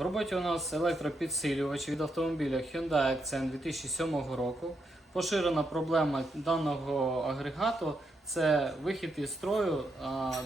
В роботі у нас електропідсилювач від автомобіля Hyundai Accent 2007 року. Поширена проблема даного агрегату це вихід із строю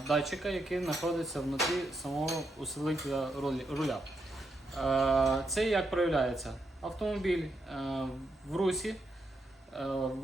датчика, який знаходиться внутрі самого усилителя руля. Це як проявляється? Автомобіль е, в русі, е,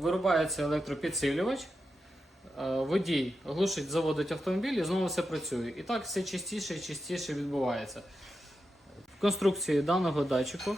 вирубається електропідсилювач, е, водій глушить, заводить автомобіль і знову все працює. І так все частіше і частіше відбувається. Конструкції даного датчику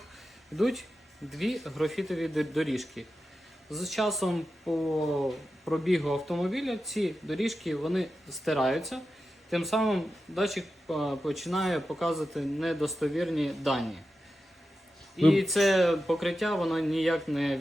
йдуть дві графітові доріжки. З часом по пробігу автомобіля ці доріжки вони стираються. Тим самим датчик е, починає показувати недостовірні дані. І Ви- це покриття воно ніяк не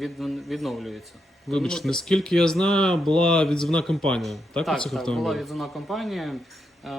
відновлюється. Вибачте, Тому- наскільки я знаю, була відзивна кампанія, так, так, так, була відзивна компанія. Е,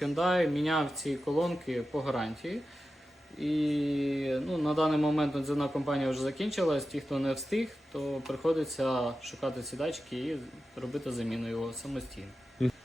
Hyundai міняв ці колонки по гарантії. І ну, на даний момент відзивна компанія вже закінчилась. Ті, хто не встиг, то приходиться шукати ці датчики і робити заміну його самостійно.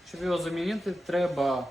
Щоб його замінити, треба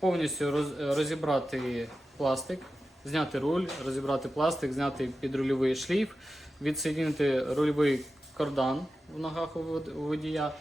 повністю розібрати пластик, зняти руль, розібрати пластик, зняти підрульовий шліф, відсоединити рульовий кардан в ногах у водія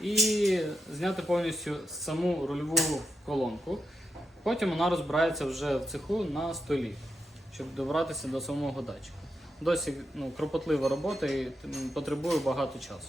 і зняти повністю саму рульову колонку. Потім вона розбирається вже в цеху на столі, щоб добратися до самого датчика. Досить ну, кропотлива робота і потребує багато часу.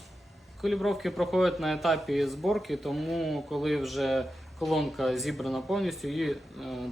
Калібровки проходять на етапі зборки, тому коли вже колонка зібрана повністю, її е,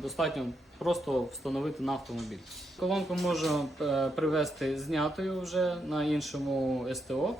достатньо просто встановити на автомобіль. Колонку можна е, привезти знятою вже на іншому СТО,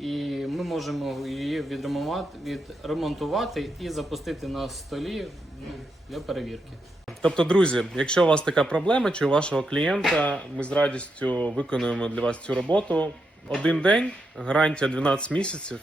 і ми можемо її відремонтувати, і запустити на столі ну, для перевірки. Тобто, друзі, якщо у вас така проблема, чи у вашого клієнта, ми з радістю виконуємо для вас цю роботу. Один день, гарантія 12 місяців.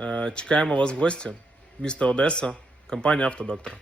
Е, Чекаємо вас в гості. Місто Одеса, компанія Автодоктор.